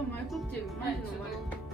ゃあ前こっち前の前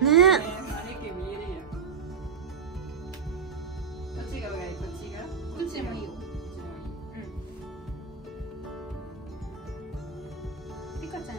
ね。こっち側がこっちもいいよカちゃん。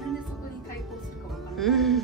なん。でそこに対抗するかわからうない、ん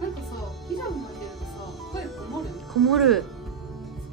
なんかさヒジャブ巻いてるとさ声こもる？こもる。す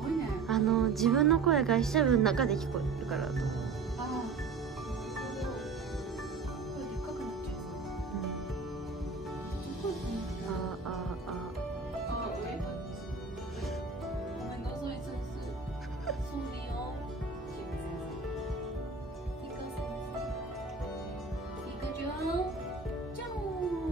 ごいね。あの自分の声が一部の中で聞こえるからと思う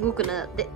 動くなだって。